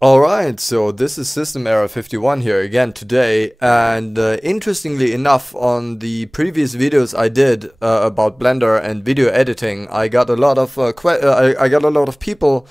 Alright, so this is System Error 51 here again today and uh, interestingly enough on the previous videos I did uh, about Blender and video editing I got a lot of uh, uh I, I, got a lot of people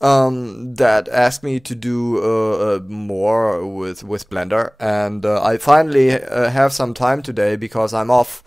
um, that asked me to do uh, uh, more with, with Blender and I finally have some time today because I'm off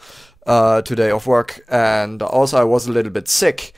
today of work and also I was a little bit sick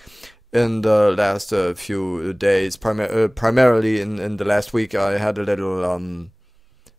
in the last uh, few days, uh, primarily in, in the last week, I had a little um,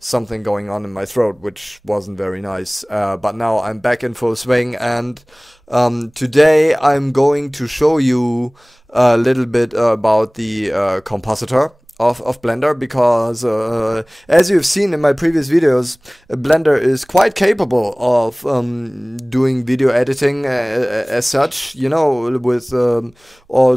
something going on in my throat, which wasn't very nice. Uh, but now I'm back in full swing, and um, today I'm going to show you a little bit about the uh, compositor of, of Blender because uh, as you've seen in my previous videos, Blender is quite capable of um, doing video editing uh, uh, as such, you know, with um, all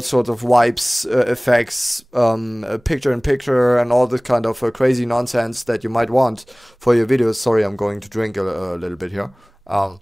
sorts of wipes, uh, effects, um, picture in picture and all this kind of uh, crazy nonsense that you might want for your videos. Sorry, I'm going to drink a, a little bit here. Um,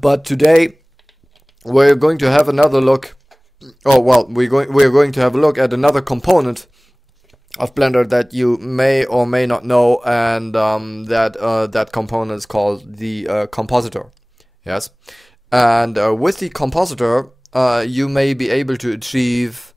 but today we're going to have another look oh well we're going we're going to have a look at another component of Blender that you may or may not know and um, that uh, that component is called the uh, compositor. Yes? And uh, with the compositor uh, you may be able to achieve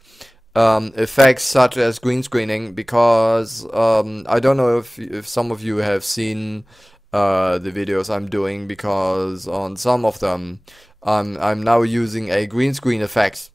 um, effects such as green screening because um, I don't know if, if some of you have seen uh, the videos I'm doing because on some of them I'm now using a green screen effect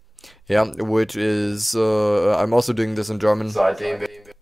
yeah, which is uh, I'm also doing this in German.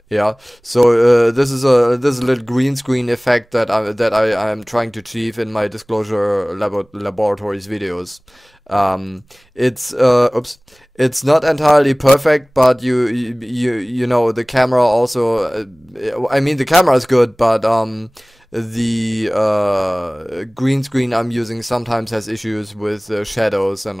Yeah, so uh, this is a this is a little green screen effect that I that I am trying to achieve in my disclosure labo laboratories videos. Um, it's uh, oops, it's not entirely perfect, but you you you know the camera also. Uh, I mean the camera is good, but um, the uh, green screen I'm using sometimes has issues with uh, shadows and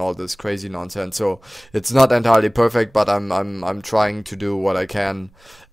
all this crazy nonsense. So it's not entirely perfect, but I'm I'm I'm trying to do what I can.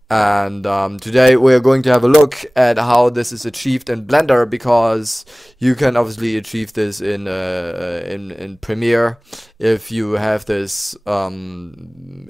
And um, today we're going to have a look at how this is achieved in Blender because you can obviously achieve this in uh, in in Premiere if you have this um,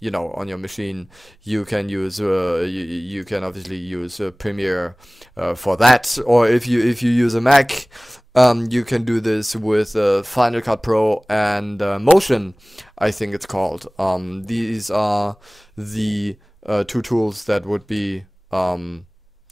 you know on your machine you can use uh, you, you can obviously use uh, Premiere uh, for that. Or if you if you use a Mac um, you can do this with uh, Final Cut Pro and uh, Motion I think it's called. Um, these are the uh, two tools that would be um,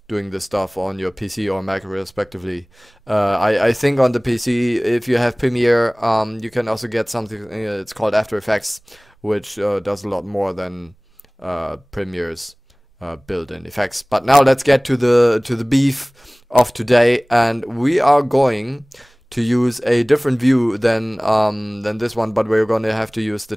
doing this stuff on your PC or Mac respectively. Uh, I, I think on the PC if you have Premiere um, you can also get something uh, it's called After Effects which uh, does a lot more than uh, Premiere's uh, built-in effects. But now let's get to the to the beef of today, and we are going to use a different view than um, than this one, but we're going to have to use the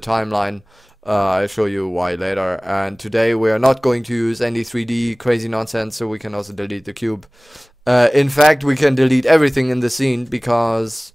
timeline. Uh, I'll show you why later. And today we are not going to use any 3D crazy nonsense, so we can also delete the cube. Uh, in fact, we can delete everything in the scene because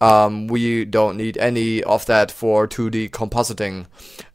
um, we don't need any of that for 2D compositing,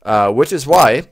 uh, which is why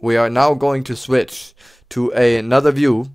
we are now going to switch to a, another view,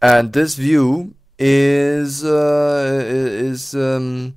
and this view is uh, is um,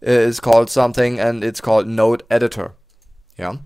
is called something, and it's called Node Editor. Yeah,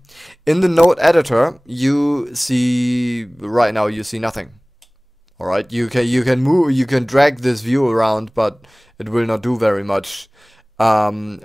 in the Node Editor, you see right now you see nothing. All right, you can you can move you can drag this view around, but it will not do very much. Um,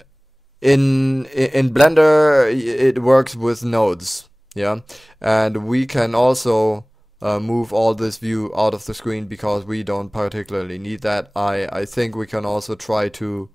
in in Blender, it works with nodes, yeah, and we can also uh, move all this view out of the screen because we don't particularly need that. I I think we can also try to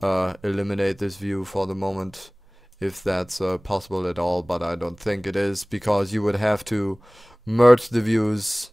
uh, eliminate this view for the moment if that's uh, possible at all, but I don't think it is because you would have to merge the views.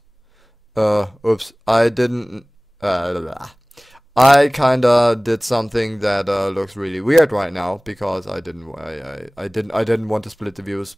Uh, oops, I didn't. Uh, I kinda did something that uh, looks really weird right now because I didn't I, I, I didn't I didn't want to split the views,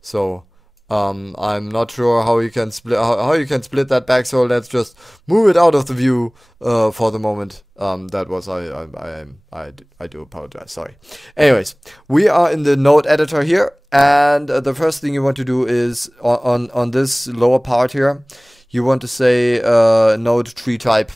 so um, I'm not sure how you can split how, how, you can split that back. So let's just move it out of the view uh, for the moment. Um, that was I I, I I I do apologize. Sorry. Anyways, we are in the node editor here, and uh, the first thing you want to do is on on, on this lower part here, you want to say uh, node tree type,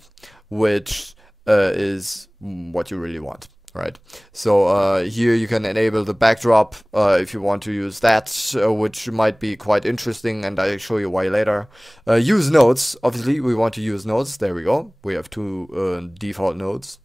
which uh, is what you really want. right? So uh, here you can enable the backdrop uh, if you want to use that, uh, which might be quite interesting, and I'll show you why later. Uh, use nodes, obviously we want to use nodes, there we go, we have two uh, default nodes.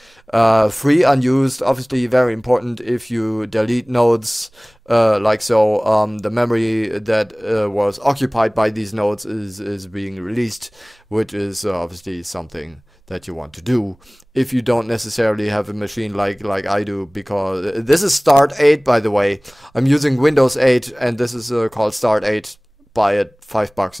Uh, free unused, obviously very important if you delete nodes, like so, um, the memory that was occupied by these nodes is, is being released, which is obviously something that you want to do if you don't necessarily have a machine like like I do because uh, this is Start8 by the way. I'm using Windows 8 and this is uh, called Start8 buy it 5 bucks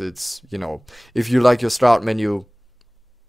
it's you know if you like your start menu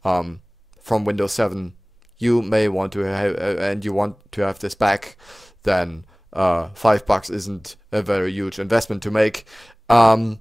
um from Windows 7 you may want to have uh, and you want to have this back then uh 5 bucks isn't a very huge investment to make. Um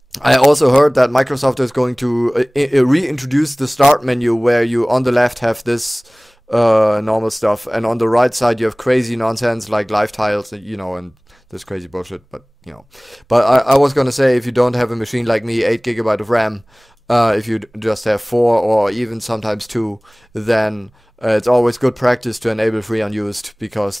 I also heard that Microsoft is going to uh, reintroduce the start menu where you on the left have this uh, normal stuff and on the right side you have crazy nonsense like live tiles, you know, and this crazy bullshit. But you know, but I, I was gonna say if you don't have a machine like me, eight gigabyte of RAM, uh, if you just have four or even sometimes two, then uh, it's always good practice to enable free unused because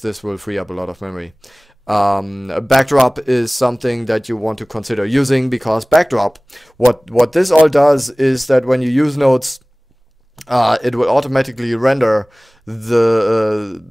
this will free up a lot of memory. Um, backdrop is something that you want to consider using because backdrop, what what this all does is that when you use nodes, uh, it will automatically render the,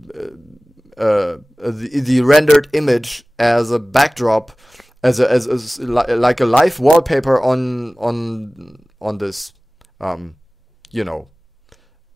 uh, uh, the the rendered image as a backdrop, as a, as, as li like a live wallpaper on on on this, um, you know,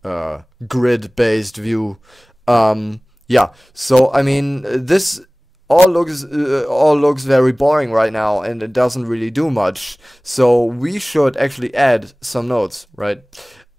uh, grid based view. Um, yeah, so I mean this all looks uh, all looks very boring right now and it doesn't really do much. So we should actually add some nodes right?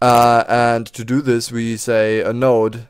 Uh, and to do this we say a node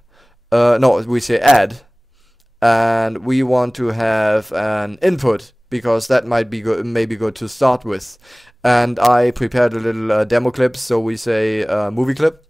uh, no we say add. And we want to have an input because that might be good maybe good to start with. And I prepared a little uh, demo clip. So we say uh, movie clip.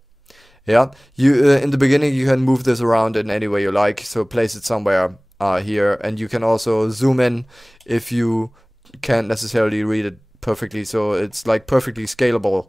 Yeah. You uh, in the beginning you can move this around in any way you like. So place it somewhere here. And you can also zoom in if you can't necessarily read it perfectly. So it's like perfectly scalable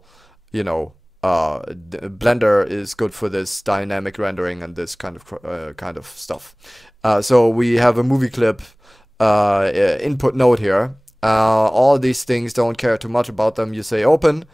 you know. Uh, Blender is good for this dynamic rendering and this kind of uh, kind of stuff. Uh, so we have a movie clip uh, input node here. Uh, all these things don't care too much about them. You say open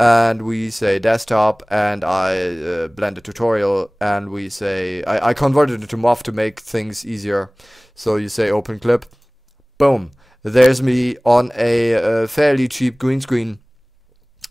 and we say desktop and I uh, Blender tutorial and we say I, I converted it to MOV to make things easier. So you say open clip boom. There's me on a, a fairly cheap green screen.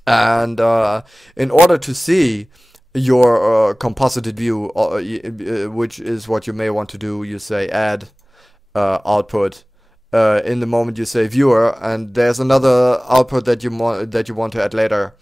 And uh, in order to see your uh, composited view uh, uh, which is what you may want to do you say add uh, output uh, in the moment you say viewer, and there's another output that you want that you want to add later,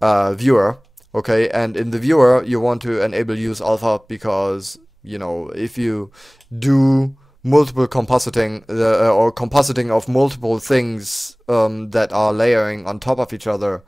uh, viewer. Okay, and in the viewer you want to enable use alpha because you know if you do multiple compositing uh, or compositing of multiple things um, that are layering on top of each other,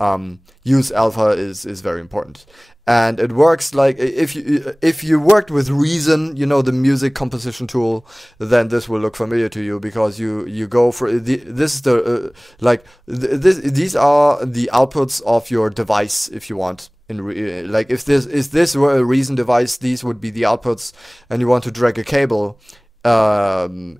um, use alpha is is very important and it works like if you if you worked with Reason, you know the music composition tool, then this will look familiar to you because you you go for the, this is the uh, like th this these are the outputs of your device if you want in like if this is this were a Reason device, these would be the outputs, and you want to drag a cable um,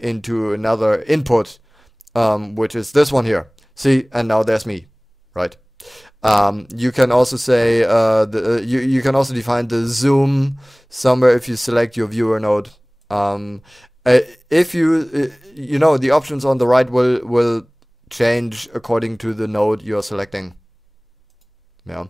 into another input, um, which is this one here. See, and now there's me, right? Um, you can also say uh, the, uh, you you can also define the zoom somewhere if you select your viewer node. Um, uh, if you uh, you know the options on the right will will change according to the node you're selecting. Yeah,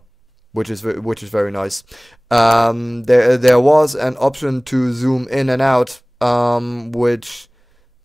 which is which is very nice. Um, there there was an option to zoom in and out, um, which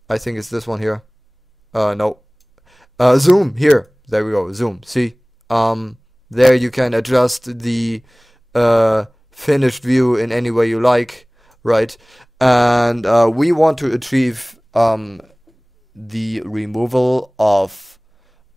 I think is this one here. Uh, no, uh, zoom here. There we go. Zoom. See um, there you can adjust the uh, finished view in any way you like, right? And uh, we want to achieve um, the removal of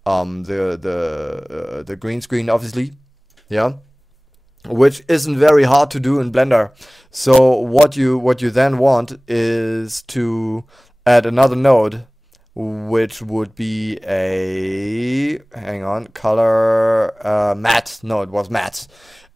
um, the the uh, the green screen, obviously, yeah, which isn't very hard to do in Blender. So what you what you then want is to add another node which would be a hang on color uh, matte no it was matte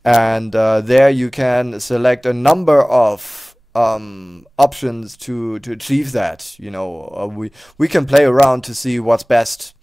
and uh, there you can select a number of um, options to to achieve that. You know, uh, we we can play around to see what's best,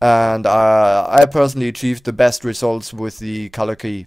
and uh, I personally achieved the best results with the color key.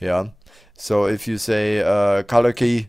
Yeah, so if you say uh, color key,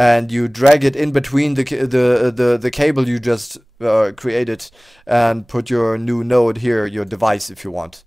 and you drag it in between the the the the cable you just uh, created, and put your new node here, your device, if you want.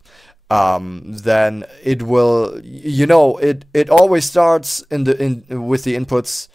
Um, then it will, you know, it it always starts in the in with the inputs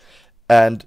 and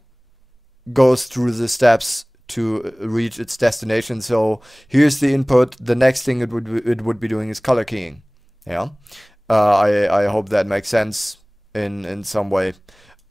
goes through the steps to reach its destination. So here's the input. The next thing it would it would be doing is color keying. Yeah, uh, I I hope that makes sense in in some way.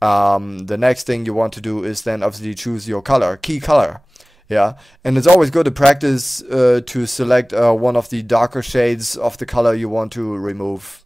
Um, the next thing you want to do is then obviously choose your color, key color. Yeah, and it's always good to practice uh, to select uh, one of the darker shades of the color you want to remove.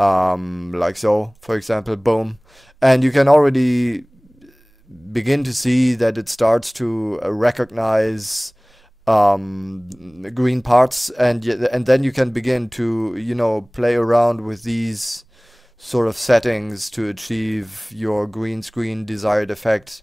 Um, like so, for example, boom. And you can already begin to see that it starts to uh, recognize um, green parts, and and then you can begin to you know play around with these sort of settings to achieve your green screen desired effect.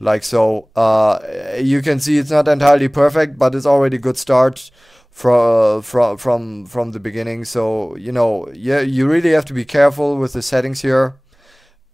Like so, uh, you can see it's not entirely perfect, but it's already a good start from from from from the beginning. So you know, yeah, you really have to be careful with the settings here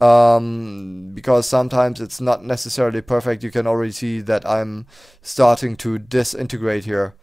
um, because sometimes it's not necessarily perfect. You can already see that I'm starting to disintegrate here.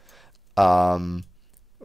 Um,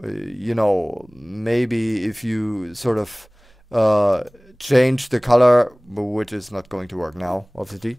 you know, maybe if you sort of uh, change the color, which is not going to work now, obviously.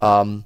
Um,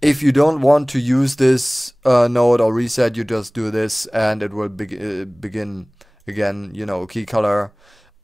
if you don't want to use this uh, node or reset, you just do this and it will be uh, begin again, you know, key color.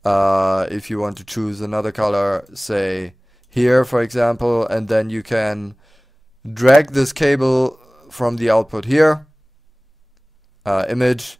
Uh, if you want to choose another color, say here, for example, and then you can drag this cable from the output here, uh, image,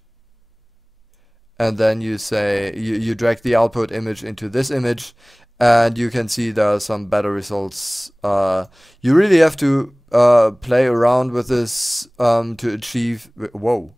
and then you say you, you drag the output image into this image and you can see there are some better results. Uh, you really have to uh, play around with this um, to achieve, whoa,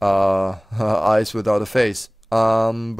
uh, eyes without a face um,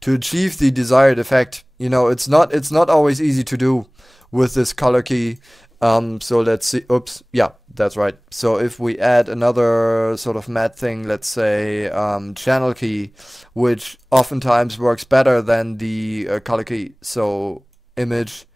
to achieve the desired effect. You know, it's not it's not always easy to do with this color key. Um, so let's see. Oops, yeah, that's right. So if we add another sort of matte thing, let's say um, channel key, which oftentimes works better than the uh, color key. So image,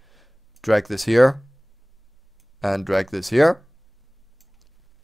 drag this here, and drag this here.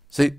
See,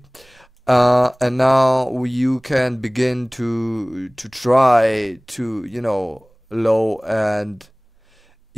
uh, and now you can begin to to try to you know low and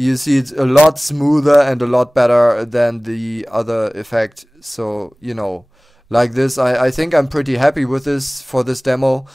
you see it's a lot smoother and a lot better than the other effect so you know like this I, I think I'm pretty happy with this for this demo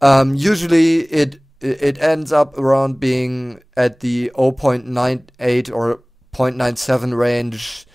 um, usually it it ends up around being at the 0.98 or 0.97 range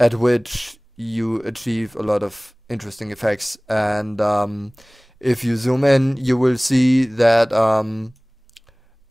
at which you achieve a lot of interesting effects. And um, if you zoom in, you will see that um,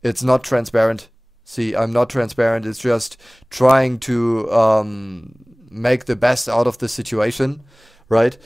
it's not transparent. See, I'm not transparent. It's just trying to um, make the best out of the situation, right?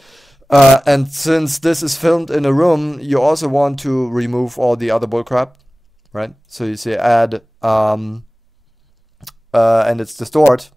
Uh, and since this is filmed in a room, you also want to remove all the other bullcrap, right? So you say add, um, uh, and it's distort,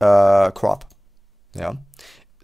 uh, crop, yeah.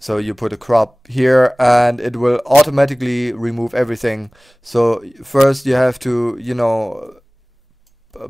So you put a crop here and it will automatically remove everything. So first you have to, you know,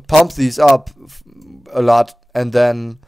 pump these up a lot and then,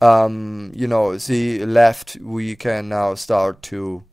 um, you know, see left, we can now start to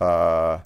uh,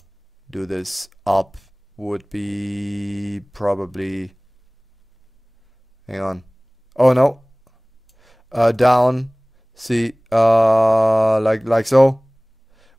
do this up would be probably, hang on. Oh no, uh, down See, uh, like like so.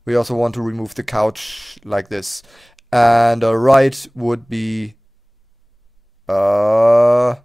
We also want to remove the couch like this. And uh, right would be, uh,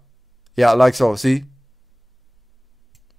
yeah, like so, see?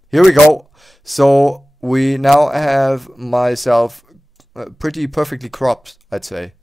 Here we go. So we now have myself uh, pretty perfectly cropped, I'd say.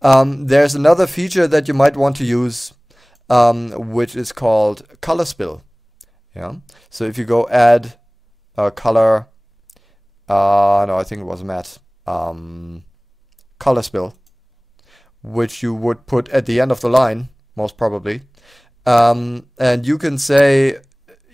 Um, there's another feature that you might want to use, um, which is called color spill. Yeah. So if you go add uh, color. Uh, no, I think it was matte. Um, color spill, which you would put at the end of the line, most probably. Um, and you can say,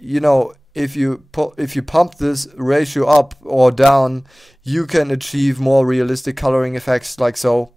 you know if you if you pump this ratio up or down, you can achieve more realistic coloring effects like so.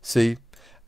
See,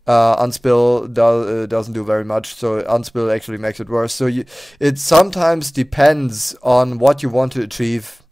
uh, unspill do, uh, doesn't do very much, so unspill actually makes it worse. So you, it sometimes depends on what you want to achieve.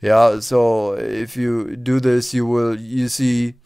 Yeah, so if you do this, you will you see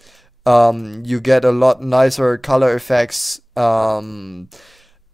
um, you get a lot nicer color effects. Um,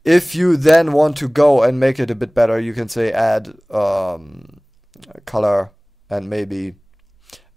if you then want to go and make it a bit better, you can say add um, color and maybe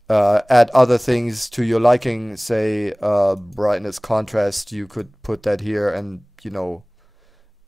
uh, add other things to your liking. Say uh, brightness, contrast. You could put that here and you know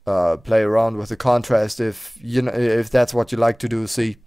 uh, play around with the contrast if you know if that's what you like to do. See,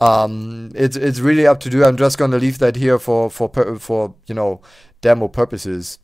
um, it's it's really up to do. I'm just gonna leave that here for for for you know demo purposes.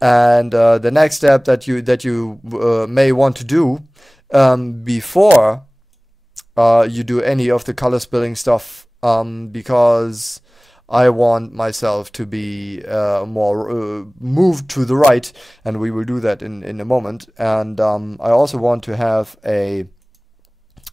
And uh, the next step that you that you uh, may want to do um, before uh, you do any of the color spilling stuff, um, because I want myself to be uh, more uh, moved to the right, and we will do that in in a moment. And um, I also want to have a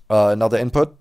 uh, another input.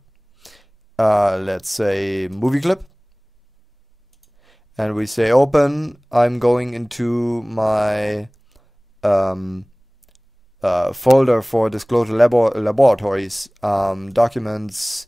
let's say movie clip and we say open, I'm going into my um, uh, folder for disclosure labor laboratories, um, documents,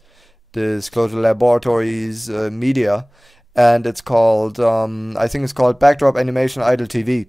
disclosure laboratories, uh, media, and it's called, um, I think it's called backdrop animation idle TV.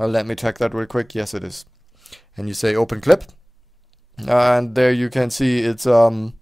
Uh, let me check that real quick. Yes, it is. And you say open clip, and there you can see it's um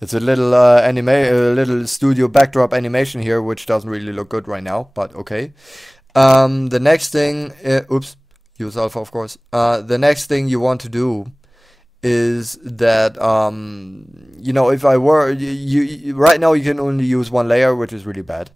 it's a little uh, anime, a little studio backdrop animation here, which doesn't really look good right now, but okay. Um, the next thing, uh, oops, use alpha of course. Uh, the next thing you want to do is that um, you know if I were you, you right now you can only use one layer, which is really bad.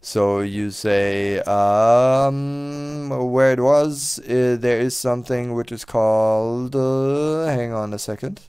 So you say um, where it was, uh, there is something which is called. Uh, hang on a second.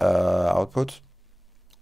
Uh, output.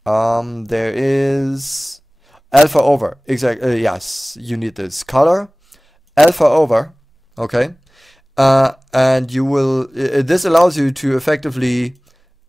Um, there is alpha over. Exactly. Uh, yes, you need this color alpha over. Okay. Uh, and you will. Uh, this allows you to effectively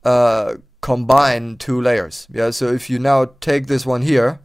uh, combine two layers. Yeah. So if you now take this one here,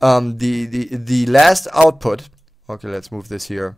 um, the the the last output. Okay, let's move this here.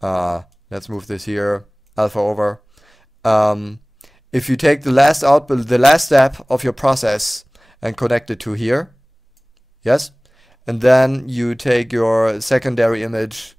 Uh, let's move this here. Alpha over. Um, if you take the last output, the last step of your process and connect it to here. Yes? And then you take your secondary image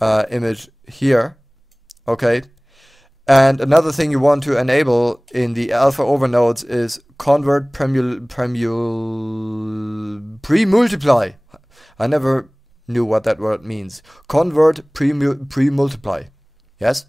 uh, image here. Okay. And another thing you want to enable in the alpha over nodes is convert premul premul pre-multiply. I never knew what that word means. Convert pre-multiply. Yes?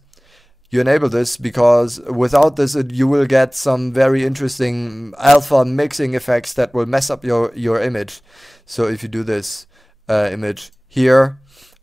You enable this because without this it, you will get some very interesting alpha mixing effects that will mess up your your image. So if you do this uh, image here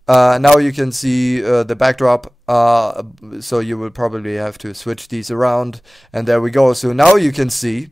uh, now you can see uh, the backdrop uh, so you will probably have to switch these around and there we go. So now you can see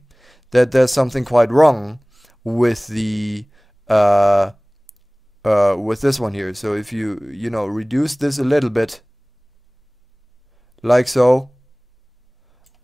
that there's something quite wrong with the uh, uh, with this one here. So if you you know reduce this a little bit like so.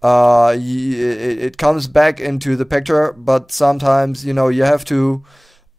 Uh, it, it comes back into the picture, but sometimes you know you have to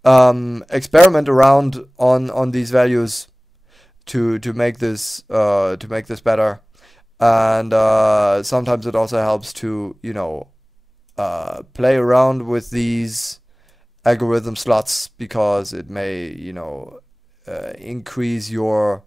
um, experiment around on on these values to to make this uh, to make this better, and uh, sometimes it also helps to you know uh, play around with these algorithm slots because it may you know uh, increase your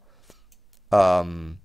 um,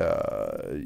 uh,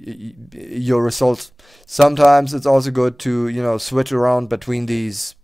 your results. Sometimes it's also good to you know switch around between these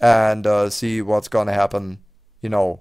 and uh, see what's gonna happen. You know,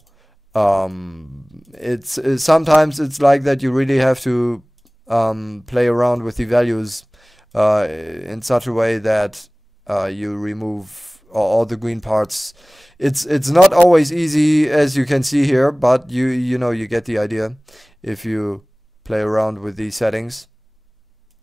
um, it's, it's, sometimes it's like that. You really have to um, play around with the values uh, in such a way that uh, you remove all the green parts. It's it's not always easy as you can see here, but you you know you get the idea. If you play around with these settings.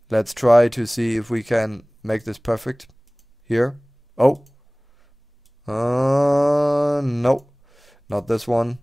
Let's try to see if we can make this perfect here. Oh. Uh, no. Not this one.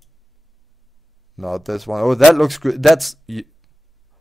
Not this one. Oh, that looks good. That's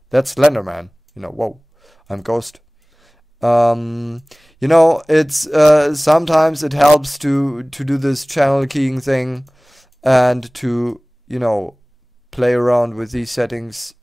that's Slenderman. You know, whoa. I'm Ghost. Um, you know, it's uh, sometimes it helps to to do this channel keying thing and to you know play around with these settings.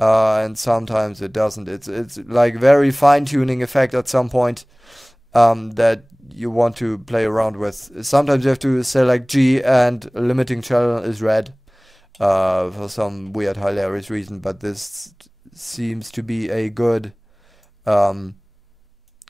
Uh, and sometimes it doesn't. It's it's like very fine tuning effect at some point um, that you want to play around with. Sometimes you have to select G and limiting channel is red uh, for some weird hilarious reason, but this seems to be a good um,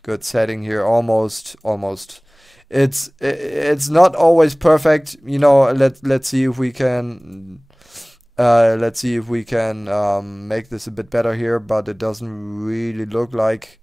good setting here. Almost, almost. It's it's not always perfect. You know. Let let's see if we can. Uh, let's see if we can um, make this a bit better here, but it doesn't really look like.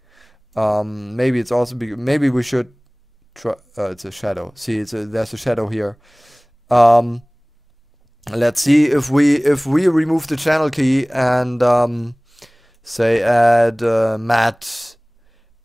Um, maybe it's also be maybe we should try. Uh, it's a shadow. See, it's a, there's a shadow here. Um, let's see if we if we remove the channel key and um, say add uh, matte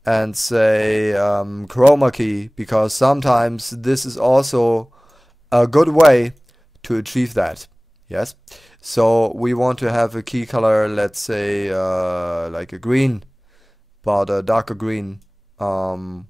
and say um, chroma key because sometimes this is also a good way to achieve that yes so we want to have a key color let's say uh, like a green but a darker green um,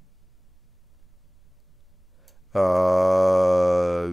uh,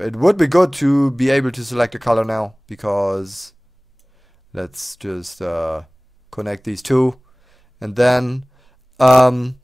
it would be good to be able to select a color now because let's just uh, connect these two and then um,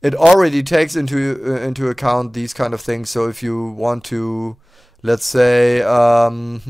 it already takes into uh, into account these kind of things. So if you want to, let's say, um,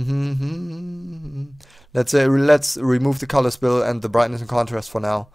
let's say let's remove the color spill and the brightness and contrast for now,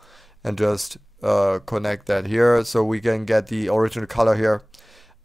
and just uh, connect that here, so we can get the original color here.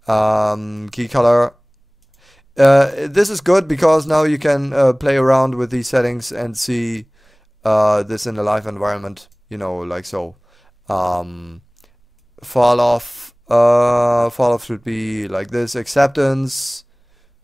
Um, key color. Uh, this is good because now you can uh, play around with these settings and see uh, this in a live environment. You know, like so. Um, fall off, uh, fall off should be like this. Acceptance,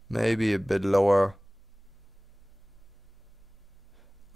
maybe a bit lower.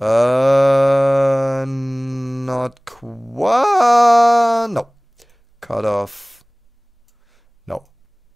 Uh, not quite. No. Cut off. No.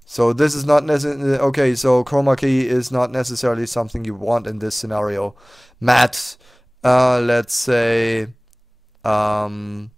So this is not necessarily okay. So chroma key is not necessarily something you want in this scenario. Matte. Uh, let's say. Um,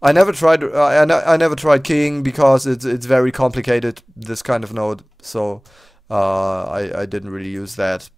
I never tried. Uh, I, I never tried keying because it's it's very complicated. This kind of node, so uh, I I didn't really use that.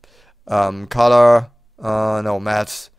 Um, color, uh, no matte.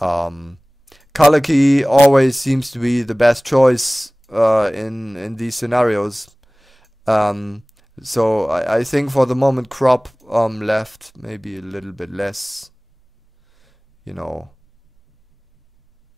Um, color key always seems to be the best choice uh, in in these scenarios. Um, so I, I think for the moment crop um left maybe a little bit less. You know,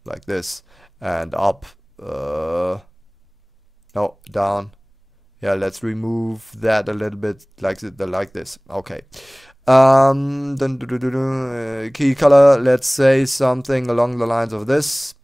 like this and up uh, no, down. Yeah, let's remove that a little bit like the like this. Okay. Um, dun, dun, dun, uh, key color. Let's say something along the lines of this,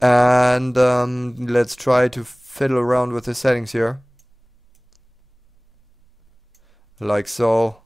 and um, let's try to fiddle around with the settings here, like so.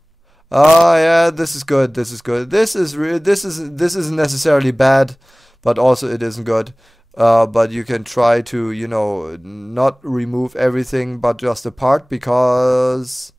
Ah, yeah, this is good. This is good. This is this is this isn't necessarily bad, but also it isn't good. Uh, but you can try to, you know, not remove everything but just a part because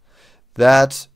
that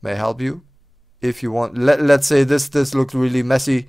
may help you if you want. Let, let's say this, this looks really messy.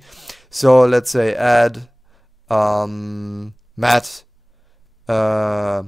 So let's say add um, matte uh,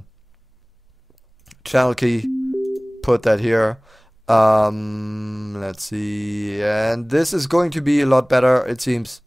channel key, put that here. Um, let's see, and this is going to be a lot better, it seems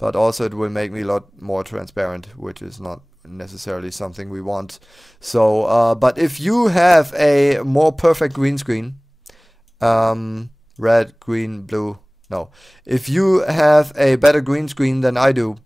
but also it will make me a lot more transparent, which is not necessarily something we want. So, uh, but if you have a more perfect green screen, um, red, green, blue, no, if you have a better green screen than I do,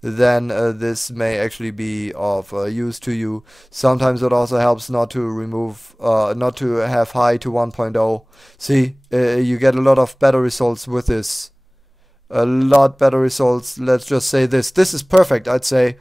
then uh, this may actually be of uh, use to you. Sometimes it also helps not to remove, uh, not to have high to 1.0. See, uh, you get a lot of better results with this a lot better results. Let's just say this. This is perfect, I'd say.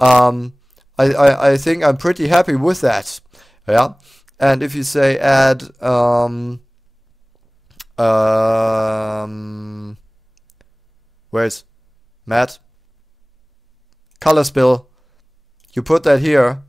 Um, I, I, I think I'm pretty happy with that. Yeah. And if you say add um, um, where's matte? color spill, you put that here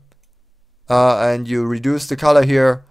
uh, and you reduce the color here,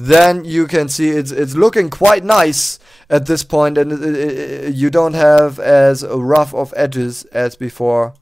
then you can see it's it's looking quite nice at this point and it, it, it, you don't have as rough of edges as before.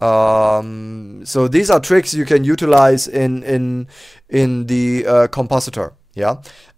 Um, so these are tricks you can utilize in in in the uh, compositor yeah?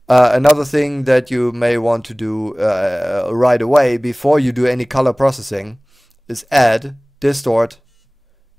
Uh, another thing that you may want to do uh, right away before you do any color processing is add distort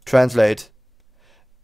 translate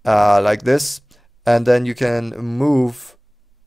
uh, like this and then you can move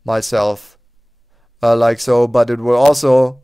myself. Uh, like so but it will also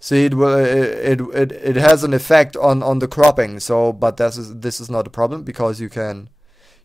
see it will it, it it has an effect on on the cropping. So but this is this is not a problem because you can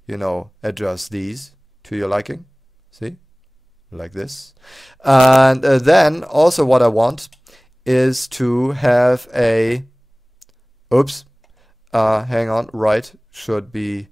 you know adjust these to your liking. See? Like this. And uh, then also what I want is to have a oops uh, hang on right should be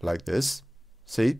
like this see?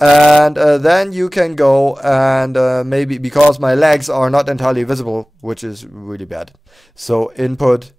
And uh, then you can go and uh, maybe because my legs are not entirely visible which is really bad. So input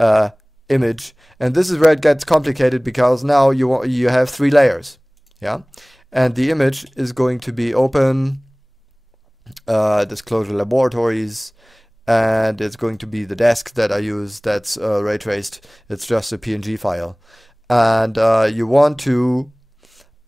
uh, image. And this is where it gets complicated because now you you have three layers yeah? And the image is going to be open uh, disclosure laboratories and it's going to be the desk that I use that's uh, ray traced it's just a PNG file. And uh, you want to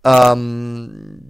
um,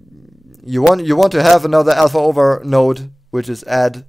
you want you want to have another alpha over node which is add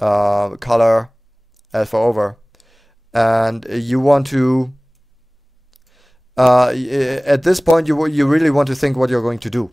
uh, color alpha over. And you want to uh, at this point you you really want to think what you're going to do.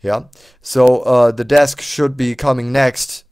Yeah? So uh, the desk should be coming next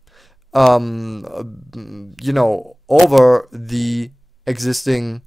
um, you know over the existing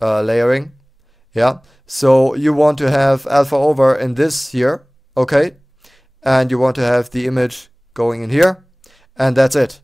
uh, layering yeah? So you want to have alpha over in this here okay? And you want to have the image going in here and that's it.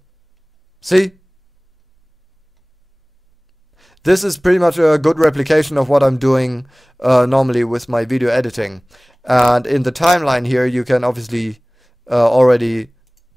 See? This is pretty much a good replication of what I'm doing uh, normally with my video editing. And in the timeline here you can obviously uh, already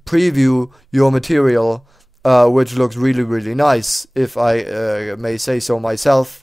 preview your material uh, which looks really really nice if I uh, may say so myself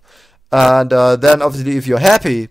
and uh, then obviously if you're happy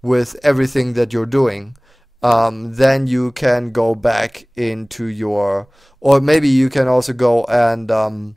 with everything that you're doing um, then you can go back into your or maybe you can also go and um,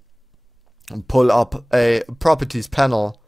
pull up a properties panel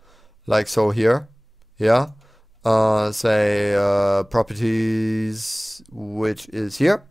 like so here yeah? Uh, say uh, properties which is here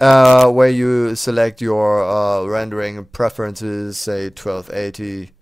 uh, where you select your uh, rendering preferences say 1280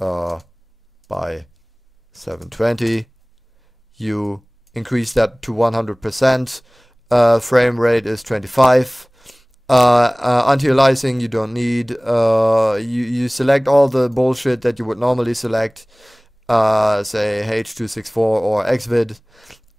uh, by 720 you increase that to 100% uh, frame rate is 25 uh, uh, anti-aliasing you don't need. Uh, you, you select all the bullshit that you would normally select. Uh, say H264 or Xvid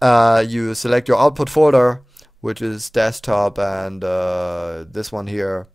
uh, you select your output folder which is desktop and this one here.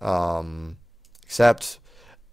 Um, accept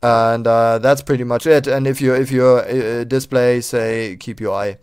and uh, that's pretty much it. And if you if your uh, display say keep your eye,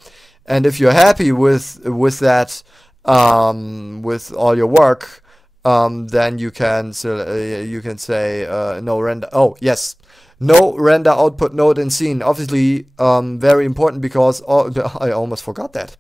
and if you're happy with with that um, with all your work, um, then you can uh, you can say uh, no render. Oh yes, no render output node in scene. Obviously, um, very important because all, I almost forgot that.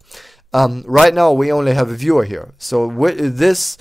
Um, right now we only have a viewer here, so this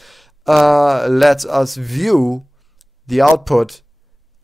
uh, lets us view the output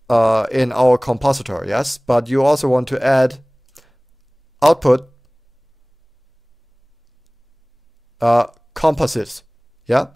uh, in our compositor, yes? But you also want to add output uh, composite, yeah?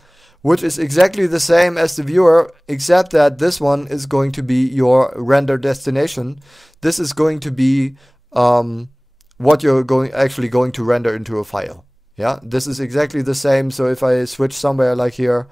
Which is exactly the same as the viewer, except that this one is going to be your render destination. This is going to be um, what you're going actually going to render into a file. Yeah, this is exactly the same. So if I switch somewhere like here,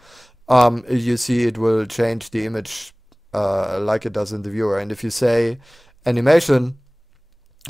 um, you see it will change the image uh, like it does in the viewer. And if you say animation,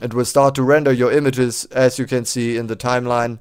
it will start to render your images as you can see in the timeline.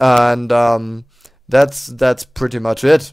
And um, that's that's pretty much it.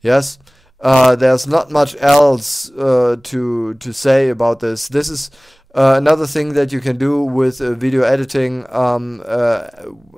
Yes. Uh, there's not much else uh, to to say about this. This is uh, another thing that you can do with uh, video editing um, uh,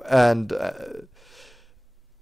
and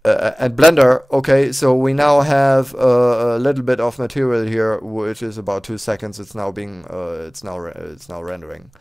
uh, uh, and Blender, okay, so we now have uh, a little bit of material here, which is about two seconds. It's now being, uh, it's now, it's now rendering,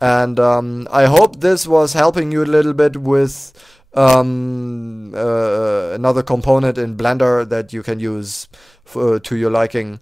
and um, I hope this was helping you a little bit with um, uh, another component in Blender that you can use for, to your liking.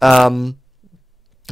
Um,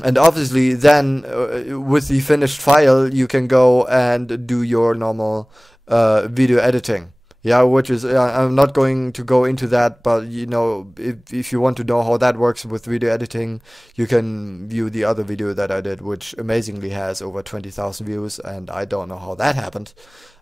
and obviously then uh, with the finished file you can go and do your normal uh, video editing yeah which is i'm not going to go into that but you know if, if you want to know how that works with video editing you can view the other video that i did which amazingly has over 20000 views and i don't know how that happened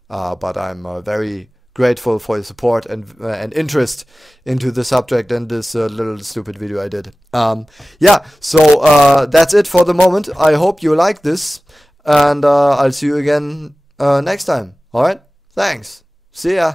uh, but i'm uh, very grateful for your support and uh, and interest into the subject and this uh, little stupid video I did. Um, yeah, so uh, that's it for the moment. I hope you like this, and uh, I'll see you again uh, next time. All right, thanks. See ya.